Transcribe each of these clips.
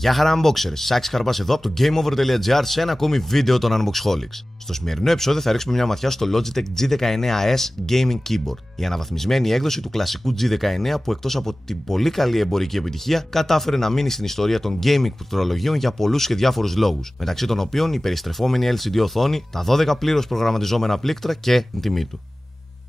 Γεια χαρά Unboxers, Σάξ Καρπάς εδώ από το GameOver.gr σε ένα ακόμη βίντεο των Unboxholics. Στο σημερινό επεισόδιο θα ρίξουμε μια ματιά στο Logitech G19S Gaming Keyboard, η αναβαθμισμένη έκδοση του κλασικού G19 που εκτός από την πολύ καλή εμπορική επιτυχία κατάφερε να μείνει στην ιστορία των gaming πληκτρολογίων για πολλούς και διάφορους λόγους, μεταξύ των οποίων η περιστρεφόμενη LCD οθόνη, τα 12 πλήρως προγραμματιζόμενα πλήκτρα και την τιμή του.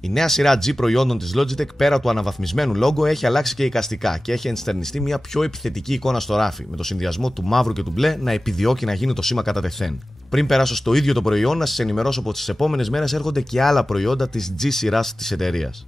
Η νέα σειρά G προϊόντων της Logitech πέρα του αναβαθμισμένου λόγο έχει αλλάξει και εικαστικά και έχει ενστερνιστεί μια πιο επιθετική εικόνα στο ράφι, με το συνδυασμό του μαύρου και του μπλε να επιδιώκει να γίνει το σήμα κατά τεθέν. Πριν περάσω στο ίδιο το προϊόν, να σας ενημερώσω πως τις επόμενες μέρες έρχονται και άλλα προϊόντα της G σειράς της εταιρείας.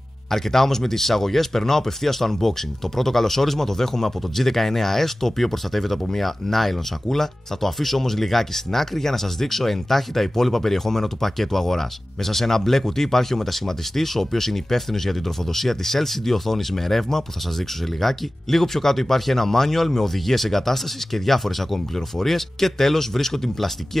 Αρκετά όμως με τις εισαγωγές, περνάω απευθείας στο unboxing. Το πρώτο καλωσόρισμα το δέχομαι από το G19S, το οποίο προστατεύεται από μια nylon σακούλα. Θα το αφήσω όμως λιγάκι στην άκρη για να σας δείξω εντάχει τα υπόλοιπα περιεχόμενα του πακέτου αγοράς. Μέσα σε ένα μπλε κουτί υπάρχει ο μετασχηματιστής, ο οποίος είναι υπεύθυνος για την τροφοδοσία της LCD οθόνης με ρεύμα, που θα σας δείξω σε λιγάκι. Λίγο πιο κάτω υπάρχει ένα manual με οδηγίες εγκατάστασης και διάφορες ακόμη πληροφορίες. Και τέλος βρίσκω την πλαστική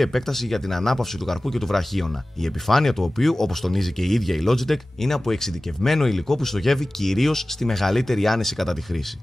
επέκταση για την ανάπαυση του καρπού και του βραχίωνα. Η επιφάνεια του οποίου, όπως τονίζει και η ίδια η Logitech, είναι από εξειδικευμένο υλικό που στοχεύει κυρίως στη μεγαλύτερη άνεση κατά τη χρήση.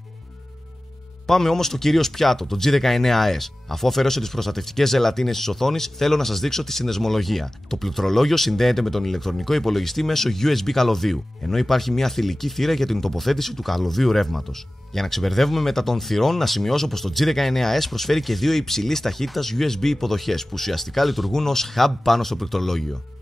Πάμε όμως στο κυρίως πιάτο, το G19S. Αφού αφαιρέσω τις προστατευτικές ζελατίνες της οθόνης, θέλω να σας δείξω τη συνδεσμολογία. Το πληκτρολόγιο συνδέεται με τον ηλεκτρονικό υπολογιστή μέσω USB καλωδίου, ενώ υπάρχει μια θηλυκή θύρα για την τοποθέτηση του καλωδίου ρεύματος. Για να ξεπερδεύουμε μετά των θυρών, να σημειώσω πως το G19S προσφέρει και δύο υψηλής ταχύτητας USB υποδοχές που ουσιαστικά λειτουργούν ως hub πάνω στο πληκτρολόγιο.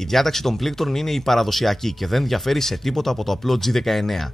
Η διάταξη των πλήκτρων είναι η παραδοσιακή και δεν διαφέρει σε τίποτα από το απλό G19.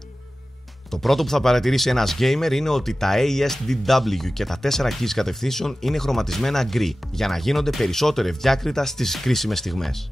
Το πρώτο που θα παρατηρήσει ένας gamer είναι ότι τα ASDW και τα 4 keys κατευθύνσεων είναι χρωματισμένα γκρι για να γίνονται περισσότερο ευδιάκριτα στις κρίσιμες στιγμές.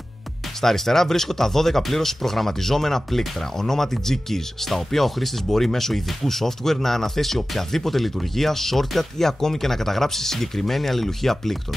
Στα αριστερά βρίσκω τα 12 πλήρως προγραμματιζόμενα πλήκτρα, ονόματι G-Keys, στα οποία ο χρήστης μπορεί μέσω ειδικού software να αναθέσει οποιαδήποτε λειτουργία, shortcut ή ακόμη και να καταγράψει συγκεκριμένη αλληλουχία πλήκτρων.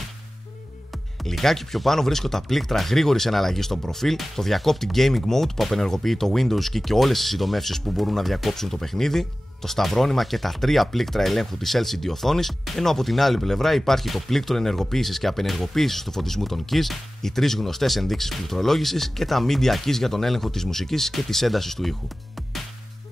Λιγάκι πιο πάνω βρίσκω τα πλήκτρα γρήγορης εναλλαγής στο προφίλ, το διακόπτη Gaming Mode που απενεργοποιεί το Windows Key και όλες τις συντομεύσεις που μπορούν να διακόψουν το παιχνίδι, το σταυρόνιμα και τα τρία πλήκτρα ελέγχου της LCD οθόνης, ενώ από την άλλη πλευρά υπάρχει το πλήκτρο ενεργοποίησης και απενεργοποίησης του φωτισμού των keys, οι τρεις γνωστές ενδείξεις πληκτρολόγησης και τα media keys για τον έλεγχο της μουσικής και της έντασης του ήχου.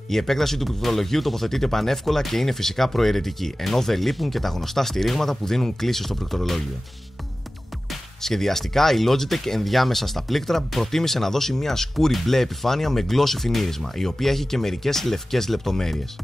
Η επέκταση του πληκτρολογίου τοποθετείται πανεύκολα και είναι φυσικά προαιρετική, ενώ δεν λείπουν και τα γνωστά στηρίγματα που δίνουν κλίση στο πληκτρολόγιο. Σχεδιαστικά, η Logitech ενδιάμεσα στα πλήκτρα προτίμησε να δώσει μια σκούρη μπλε επιφάνεια με γλώσσι φινίρισμα, η οποία έχει και μερικές λευκές λεπτομέρειες.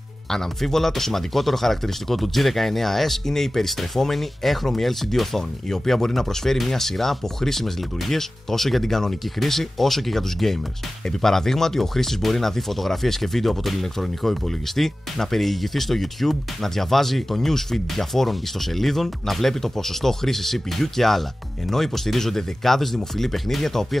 Αναμφίβολα, το σημαντικότερο χαρακτηριστικό του G19S είναι η περιστρεφόμενη έχρωμη LCD οθόνη, η οποία μπορεί να προσφέρει μια σειρά από χρήσιμες λειτουργίες τόσο για την κανονική χρήση όσο και για τους gamers. Επί παραδείγματι, ο χρήστης μπορεί να δει φωτογραφίες και βίντεο από τον ηλεκτρονικό υπολογιστή, να περιηγηθεί στο YouTube, να διαβάζει το newsfeed διαφόρων ιστοσελίδων, να βλέπει το ποσοστό χρήσης CPU και άλλα. Ενώ υποστηρίζονται δεκάδες δημοφιλή παιχνίδια τα οποία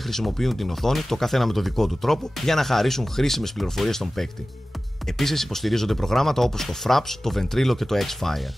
χρησιμοποιούν την οθόνη, το καθένα με το δικό του τρόπο, για να χαρίσουν χρήσιμες πληροφορίες στον παίκτη. Επίσης υποστηρίζονται προγράμματα όπως το Fraps, το Ventrilo και το Xfire.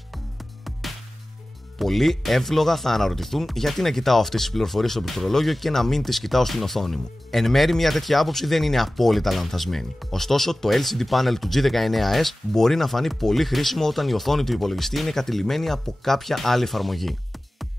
Πολλοί εύλογα θα αναρωτηθούν γιατί να κοιτάω αυτές τις πληροφορίες στο πληκτρολόγιο και να μην τις κοιτάω στην οθόνη μου. Εν μέρη, μια τέτοια άποψη δεν είναι απόλυτα λανθασμένη. Ωστόσο, το LCD panel του G19S μπορεί να φανεί πολύ χρήσιμο όταν η οθόνη του υπολογιστή είναι κατηλημένη από κάποια άλλη εφαρμογή.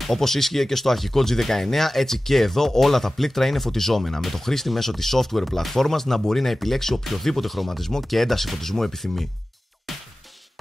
Όπως ίσχυε και στο αρχικό G19, έτσι και εδώ όλα τα πλήκτρα είναι φωτιζόμενα, με το χρήστη μέσω της software πλατφόρμας να μπορεί να επιλέξει οποιοδήποτε χρωματισμό και ένταση φωτισμού επιθυμεί.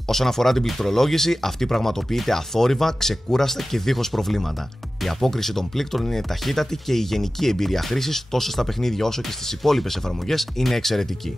Όσον αφορά την πληκτρολόγηση, αυτή πραγματοποιείται αθόρυβα, ξεκούραστα και δίχως προβλήματα. Η απόκριση των πλήκτρων είναι ταχύτατη και η γενική εμπειρία χρήσης τόσο στα παιχνίδια όσο και στις υπόλοιπες εφαρμογές είναι εξαιρετική.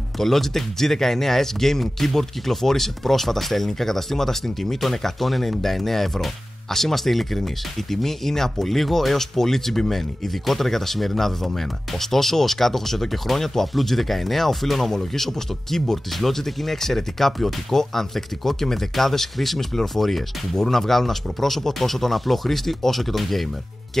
Το Logitech G19S Gaming Keyboard κυκλοφόρησε πρόσφατα στα ελληνικά καταστήματα στην τιμή των 199 ευρώ. Α είμαστε ειλικρινείς, η τιμή είναι από λίγο έως πολύ τσιμπημένη, ειδικότερα για τα σημερινά δεδομένα. Ωστόσο, ως κάτοχος εδώ και χρόνια του απλού G19, οφείλω να ομολογήσω πως το keyboard της Logitech είναι εξαιρετικά ποιοτικό, ανθεκτικό και με δεκάδες χρήσιμες πληροφορίες, που μπορούν να βγάλουν ασπροπρόσωπο τόσο τον απλό χρήστη όσο και τον gamer. Και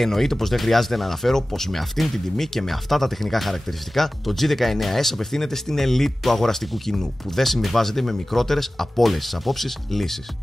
εννοείται πως δεν χρειάζεται να αναφέρω πως με αυτήν την τιμή και με αυτά τα τεχνικά χαρακτηριστικά, το G19S απευθύνεται στην elite του αγοραστικού κοινού, που δεν συμβιβάζεται με μικρότερες από όλες τις απόψεις λύσεις.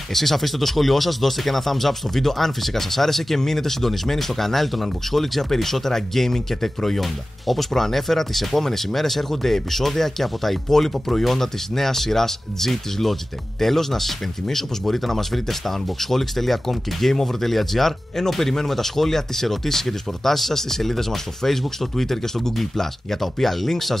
Εσείς αφήστε το σχόλιο σας, δώστε και ένα thumbs up στο βίντεο αν φυσικά σας άρεσε και μείνετε συντονισμένοι στο κανάλι των Unboxholics για περισσότερα gaming και tech προϊόντα. Όπως προανέφερα, τις επόμενες ημέρες έρχονται επεισόδια και από τα υπόλοιπα προϊόντα της νέας σειράς G της Logitech. Τέλος, να σας υπενθυμίσω πως μπορείτε να μας βρείτε στα unboxholics.com και gameover.gr ενώ περιμένουμε τα σχόλια, τις ερωτήσεις και τις προτάσεις σας στις σελίδες μας στο Facebook, στο Twitter και στο Google για τα οποία link σας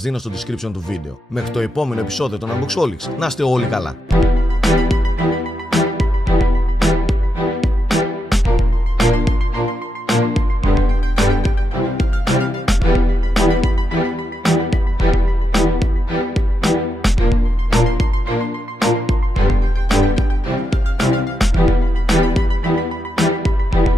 δίνω στο description του βίντεο. Μέχρι το επόμενο επεισόδιο των Unboxholics, να είστε όλοι καλά.